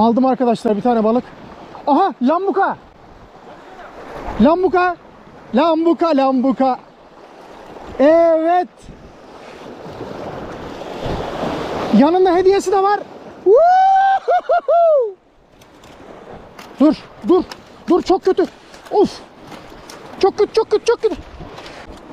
Aldım arkadaşlar bir tane balık. Aha lambuka. Lambuka. Lambuka lambuka. Evet. Yanında hediyesi de var. Dur, dur. Dur çok kötü. Of. Çok kötü, çok kötü, çok kötü.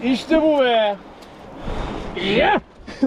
İşte bu be. Yeah.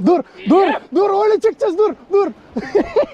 dur, dur, dur. Öyle çıkacağız. Dur, dur.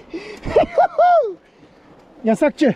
yasakçı.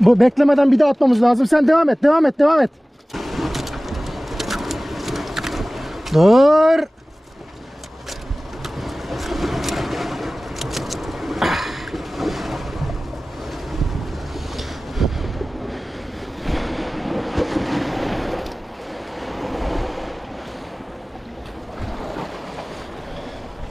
Bu beklemeden bir daha atmamız lazım. Sen devam et, devam et, devam et. Dur.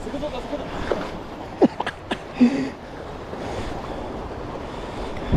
Sıkı tut, sıkı tut.